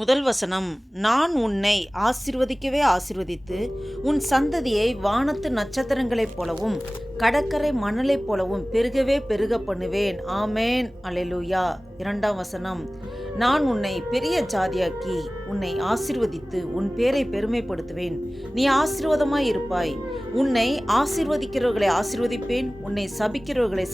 முதல் வசனம் நான் உன்னை ஆசிர்வதிக்கவே ஆசிர்வதித்து உன் சந்ததியை வானத்து நட்சத்திரங்களைப் போலவும் கடற்கரை மணலைப் போலவும் பெருகவே பெருக பண்ணுவேன். ஆமேன். அலெலுயா இரண்டாம் வசனம் நான் உன்னை பெரிய ஜாதியாக்கி உன்னை ஆசிர்வதித்து உன் பேரை பெருமைப்படுத்துவேன். நீ ஆசீர்வாதமாய் இருப்பாய். உன்னை ஆசிர்வதிக்கிறவர்களை ஆசிர்வதிப்பேன் உன்னை சபிக்கிறவர்களை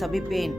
சபிப்பேன்.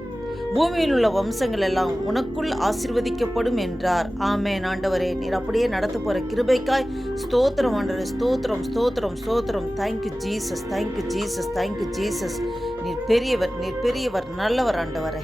பூமியில் உள்ள வம்சங்கள் எல்லாம் உனக்குள் ஆசிர்வதிக்கப்படும் என்றார். ஆமே ஆண்டவரே நீர் அப்படியே நடத்த போற கிருபைக்காய். ஸ்தோத்திரம் ஆண்டவரே ஸ்தோத்திரம் ஸ்தோத்திரம் ஸ்தோத்திரம். Thank you Jesus thank you Jesus thank you Jesus நீர் பெரியவர் நீர் பெரியவர் நல்லவர் ஆண்டவரே.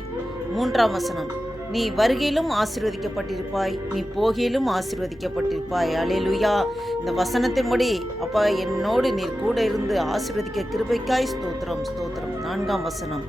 மூன்றாம் வசனம். நீ வருகையிலும் ஆசிர்வதிக்கப்பட்டிருப்பாய் நீ போகையிலும் ஆசிர்வதிக்கப்பட்டிருப்பாய். அலேலுயா இந்த வசனத்தின்படி அப்பா என்னோடு நீர் கூட இருந்து ஆசிர்வதிக்க கிருபைக்காய். ஸ்தோத்திரம் ஸ்தோத்திரம். நான்காம் வசனம்.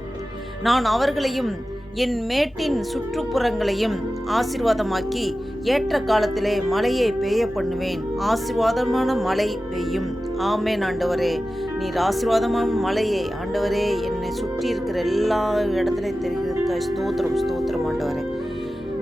நான் அவர்களையும் என் மேட்டின் சுற்றுப்புறங்களையும் ஆசீர்வாதமாக்கி ஏற்ற காலத்திலே மழையை பெய்ய பண்ணுவேன். ஆசிர்வாதமான மழை பெய்யும். ஆமேன் ஆண்டவரே. நீர் ஆசிர்வாதமான மழையை ஆண்டவரே என்னை சுற்றி இருக்கிற எல்லா இடத்துலையும் தெரிகிறதுக்கா ஸ்தோத்திரம் ஸ்தோத்திரம் ஆண்டவரே.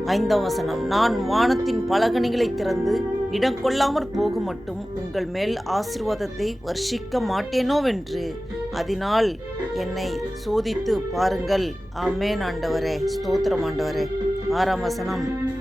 ஐந்தாம் வசனம். நான் வானத்தின் பலகணிகளை திறந்து இடம் கொள்ளாமற் போகும் மட்டும் உங்கள் மேல் ஆசிர்வாதத்தை வர்ஷிக்க மாட்டேனோவென்று. அதனால் என்னை சோதித்து பாருங்கள். ஆமேன் ஆண்டவரே. ஸ்தோத்திரம் ஆண்டவரே. ஆறாம் வசனம்.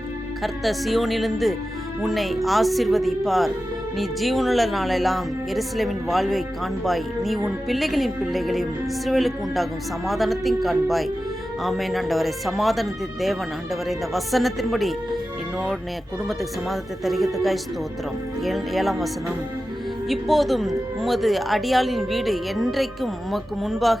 கர்த்த சியோனிலிருந்து உன்னை ஆசிர்வதிப்பார். நீ ஜீவனுள்ள நாளெல்லாம் எருசலேமின் வாழ்வை காண்பாய். நீ உன் பிள்ளைகளின் பிள்ளைகளையும் இஸ்ரேலுக்கு உண்டாகும் சமாதானத்தையும் காண்பாய். ஆமேன் ஆண்டவரை. சமாதானத்தின் தேவன் ஆண்டவரை. இந்த வசனத்தின்படி என்னோட குடும்பத்துக்கு சமாதானத்தை தெரிகிறதுக்காய் ஸ்தோத்திரம். ஏழாம் வசனம். இப்போதும் உமது அடியாளின் வீடு என்றைக்கும் உமக்கு முன்பாக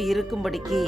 இருக்கும்படிக்கு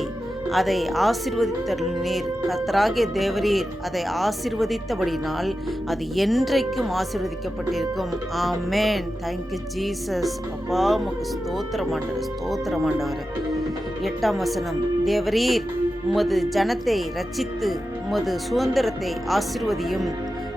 அதை ஆசிர்வதித்தருளினீர். கத்தராகிய தேவரீர் அதை ஆசிர்வதித்தபடினால் அது என்றைக்கும் ஆசிர்வதிக்கப்பட்டிருக்கும். ஆமேன். தேங்க்யூ ஜீசஸ் அப்பா உமக்கு ஸ்தோத்திரம் ஆண்டவர் ஸ்தோத்திரம் ஆண்டவர். எட்டாம் வசனம். தேவரீர் உமது ஜனத்தை ரச்சித்து உமது சுதந்திரத்தை ஆசிர்வதியும்.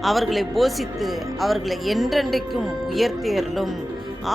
அவர்களை போஷித்து அவர்களை என்றென்றைக்கும் உயர்த்தியர்களும்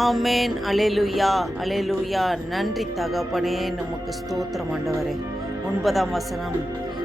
ஆமேன். அலேலுயா அலேலுயா நன்றி தகப்பனே நமக்கு ஸ்தோத்திரம் ஆண்டவரே. ஒன்பதாம் வசனம்.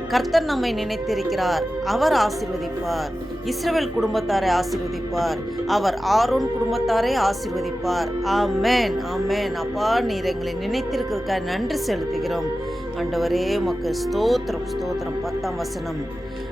கர்த்தர் நம்மை நினைத்திருக்கிறார் அவர் ஆசிர்வதிப்பார். இஸ்ரவேல் குடும்பத்தாரை ஆசிர்வதிப்பார் அவர் ஆரோன் குடும்பத்தாரை ஆசிர்வதிப்பார். ஆமேன் ஆமேன். அப்பா நீர் எங்களை நினைத்திருக்கிறதுக்காக நன்றி செலுத்துகிறோம். ஆண்டவரே உமக்கு ஸ்தோத்திரம் ஸ்தோத்திரம். பத்தாம் வசனம்.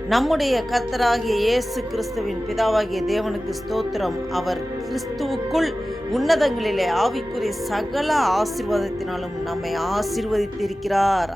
நம்முடைய கர்த்தராகிய இயேசு கிறிஸ்துவின் பிதாவாகிய தேவனுக்கு ஸ்தோத்திரம். அவர் கிறிஸ்துவுக்குள் உன்னதங்களிலே ஆவிக்குரிய சகல ஆசிர்வாதத்தினாலும் நம்மை ஆசிர்வதித்திருக்கிறார்.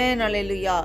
ஆமேன் அலையிலுயா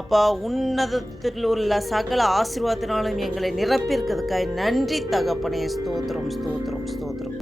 அப்பா உன்னதத்தில் உள்ள சகல ஆசீர்வாதத்தினாலும் எங்களை நிரப்பியிருக்கிறதுக்காக நன்றி தகப்பனே. ஸ்தோத்திரம் ஸ்தோத்திரம் ஸ்தோத்திரம்.